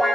Yeah,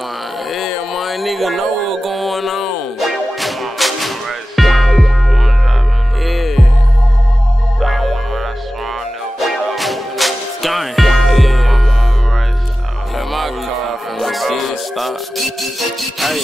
my, Yeah. Nigga know what's going on. Stop. Hey.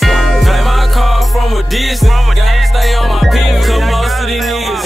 Pay my car from a distance. Gotta stay on my pivot. Cause most of these niggas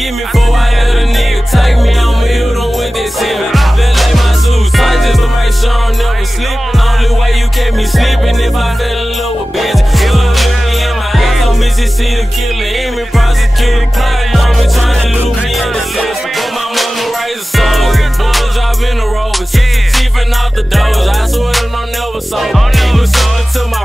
get me. Before I let a nigga take me, I'ma hit them with that seven. Then lay my suit tight just to make sure I'm never slipping. Only way you kept me sleeping if I fell in love with bitch. If look me in my eyes, I'm Mississippi killer, in me prosecutor, plotting on me, trying to loop me in the system. But my mama raised a soul, boys driving the rover, sister chiefing out the doors. I swear that I'm never sober. Even sober to my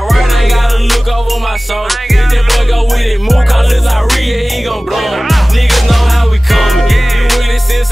right, I gotta look over my shoulder. If that boy go with it, move, call this Iria, he gon' blow him.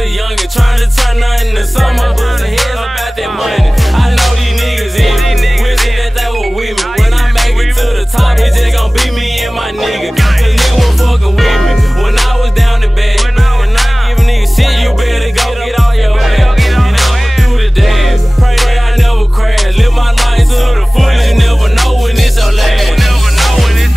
A youngin', trying to turn nothing to summer, but the heads about that money. I know these niggas in me, wishing that they were with me. When I make it to the top, it's just gon' be me and my nigga. Cause nigga was fucking with me when I was down the bad. When I give a nigga shit, you better go get all your ass. And I'ma do the dance. Pray that I never crash. Live my life to the fullest. You never know when it's your last. You never know when it's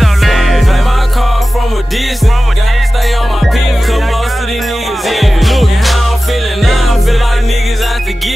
your last. Play my car from a distance. Gotta stay on my pivot, cause most of these niggas envy.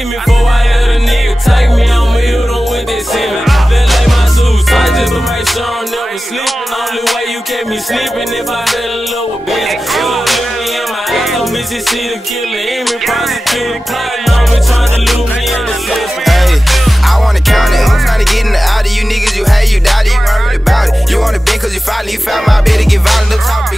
Out get me. Before I let a nigga take me, I'ma hit with that seven. Then lay my suit tight just to make sure I'm never sleeping. Only way you kept me sleeping if I fell in love with bitch. If look me in my eyes, I'm busy see the killer, in me prosecutor, plotting on me, trying to loop me in the system. Hey, I wanna count it. I'm trying to get in the Audi. You niggas, you hate, you it, you really about it. You wanna bend cause you finally you found my bed to get violent. The top be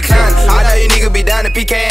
climbing. I know you niggas be down to PK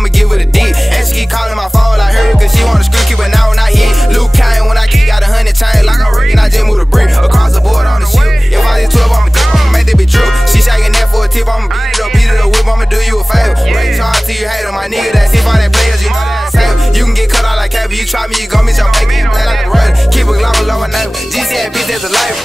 I'ma give it a D. And she keep calling my phone like her, cause she wanna screw keep but now when I hit. Luke Kane, when I kick, got a hundred chain like I'm and I just moved a brick across the board on the ship. If I hit 12, I'ma dip, make that be true. She shaking that for a tip, I'ma beat it up, beat it up, whip, I'ma do you a favor. Break your to you hate 'em, my nigga, that's if all that players, you know that safe. You can get cut out like Cappy, you try me, you gon' miss your make it play like a run. Keep a glove low and name. GC bitch, that's a life.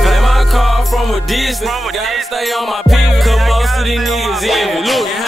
Play my car from a distance. Gotta stay on my pivot, cause most of these niggas envy. Look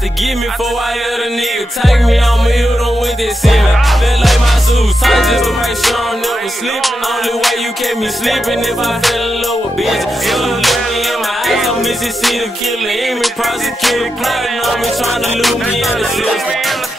to get me. Before I let a nigga take me, I'ma hit them with that seven. Then lay my suit tight just to make sure I'm never sleeping. Only way you kept me sleeping if I fell in love with bitch. If look me in my eyes, I'm Mississippi the killer. Me prosecutor, plotting on me, trying to loop me in the system.